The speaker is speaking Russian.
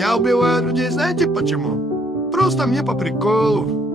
Я убиваю людей, знаете почему? Просто мне по приколу.